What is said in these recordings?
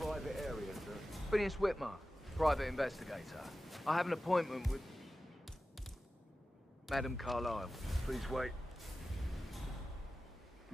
private area, sir. Phineas Whitmer, private investigator. I have an appointment with Madam Carlisle. Please wait.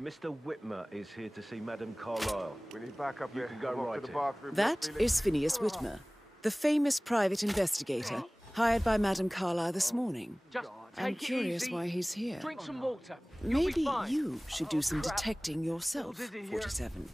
Mr. Whitmer is here to see Madam Carlisle. We need backup You here. can go I'm right to the in. bathroom. That Felix. is Phineas Whitmer, the famous private investigator hired by Madame Carlisle this morning. Just I'm curious easy. why he's here. Drink some water. You'll Maybe you should do oh, some crap. detecting yourself, dizzy here. 47.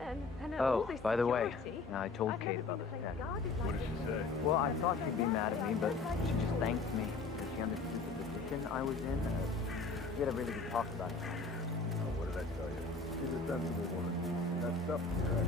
And, and all Oh, this by the way. I told I've Kate about this the place test. guarded What did she say? Well, I thought she'd be mad at me, but she just thanked me because she understood the position I was in. Uh, we had a really good talk about it. Oh, what did I tell you? She's a sensible woman. That stuff in.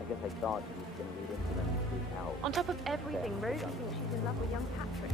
I guess I thought she was going to lead into them and freak out. On top of everything, Rosie thinks she's in love with young Patrick.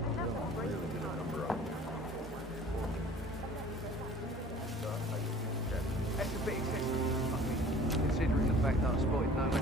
And that's a breaking fact that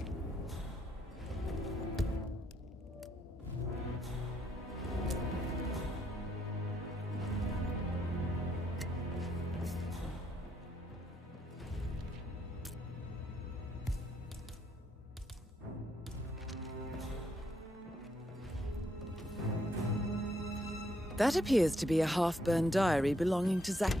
That appears to be a half-burned diary belonging to Zachary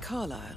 Carlisle.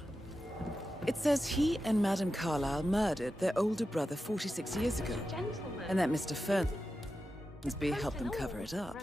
It says he and Madame Carlisle murdered their older brother 46 years ago, and that Mr. Fernsby helped them cover it up.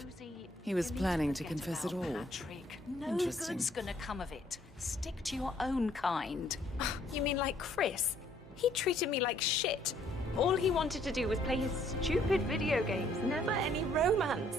He was you need to planning to confess it all. Patrick. No good's gonna come of it. Stick to your own kind. You mean like Chris? He treated me like shit. All he wanted to do was play his stupid video games, never any romance.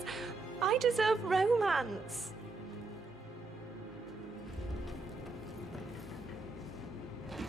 I deserve romance.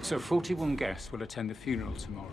So 41 guests will attend the funeral tomorrow.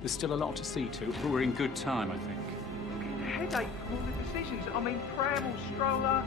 There's still a lot to see to, but we're in good time, I think. Headache from all the decisions. I mean, pram or stroller,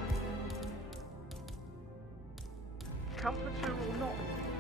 comforter or not.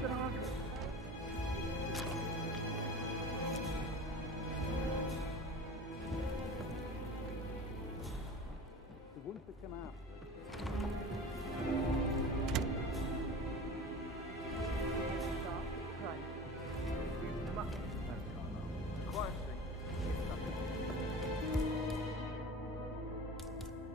Should I?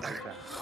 だから。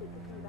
Thank you.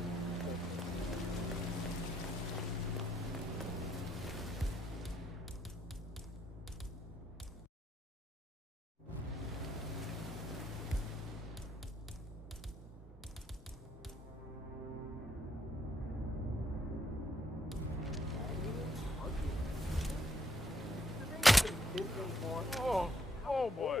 Oh, oh boy.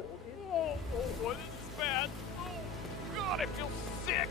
Oh, oh boy, this is bad. Oh, God, I feel sick.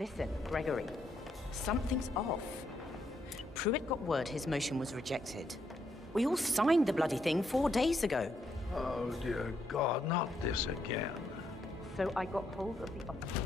Listen, Gregory, something's off. Pruitt got word his motion was rejected. We all signed the bloody thing four days ago. Oh, dear God, not this again. So I got hold of the officer.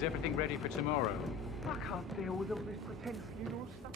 Is everything ready for tomorrow? I can't deal with all this pretend funeral stuff.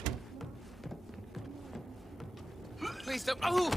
Please don't. Oh!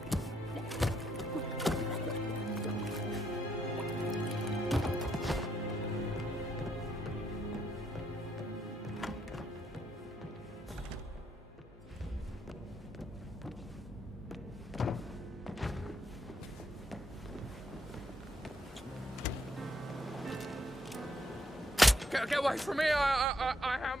Get, get from me! I, I, I, I am.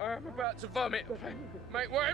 I am about to vomit. Make way.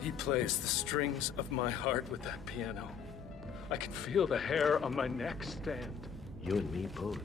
He plays the strings of my heart with that piano. I can feel the hair on my neck stand. You and me both.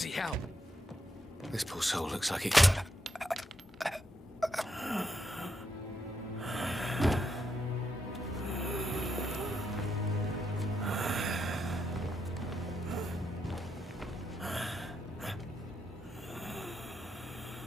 Bloody hell! This poor soul looks like it.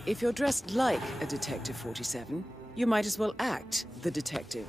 If you're dressed like a Detective 47, you might as well act the detective.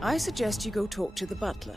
I suggest you go talk to the butler.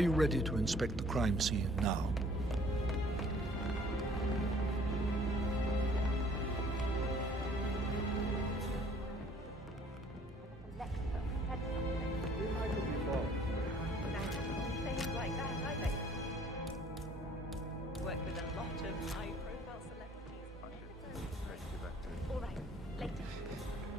Are you ready to inspect the crime scene now?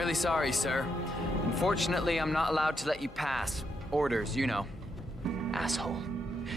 Really sorry, sir. Unfortunately, I'm not allowed to let you pass. Orders, you know. Asshole.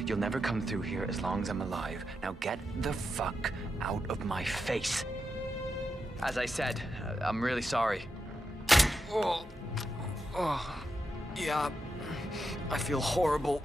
You'll never come through here as long as I'm alive. Now get the fuck out of my face. As I said, uh, I'm really sorry. Oh. Oh. Yeah. I feel horrible.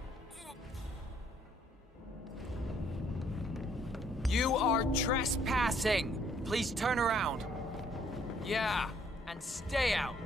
You are trespassing. Please turn around. Yeah, and stay out.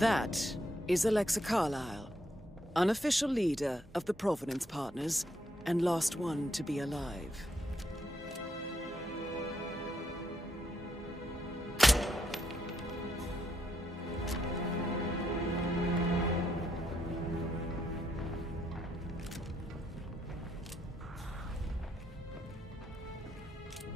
That is Alexa Carlisle, unofficial leader of the Provenance Partners and last one to be alive.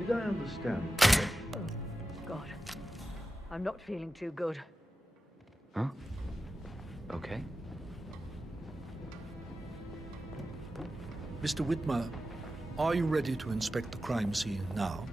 Did I understand Oh, God. I'm not feeling too good. Huh? Okay. Mr. Whitmer, are you ready to inspect the crime scene now?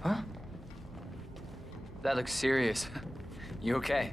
Huh? That looks serious. You okay?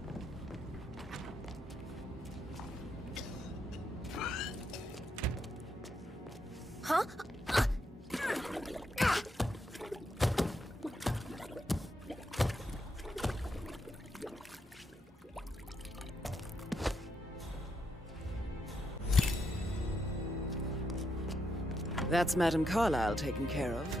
That's Madame Carlisle taken care of.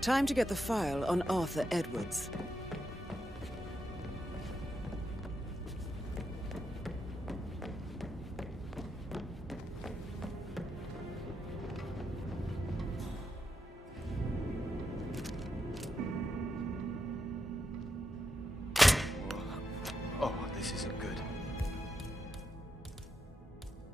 Time to get the file on Arthur Edwards.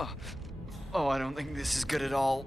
Oh, oh, I don't think this is good at all.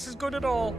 this is good at all.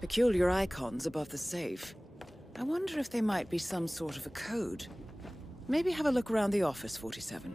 Peculiar icons above the safe. I wonder if they might be some sort of a code. Maybe have a look around the office, 47.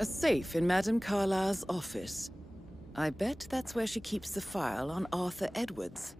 A safe in Madame Carlisle's office. I bet that's where she keeps the file on Arthur Edwards.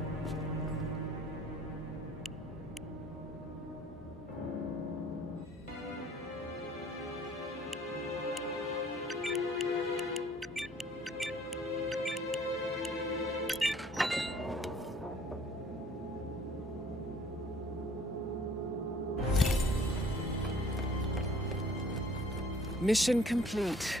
Mission complete.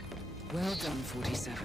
Well done, 47.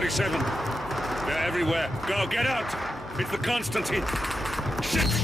47. They're everywhere. Go, get out! It's the Constantine. Shit!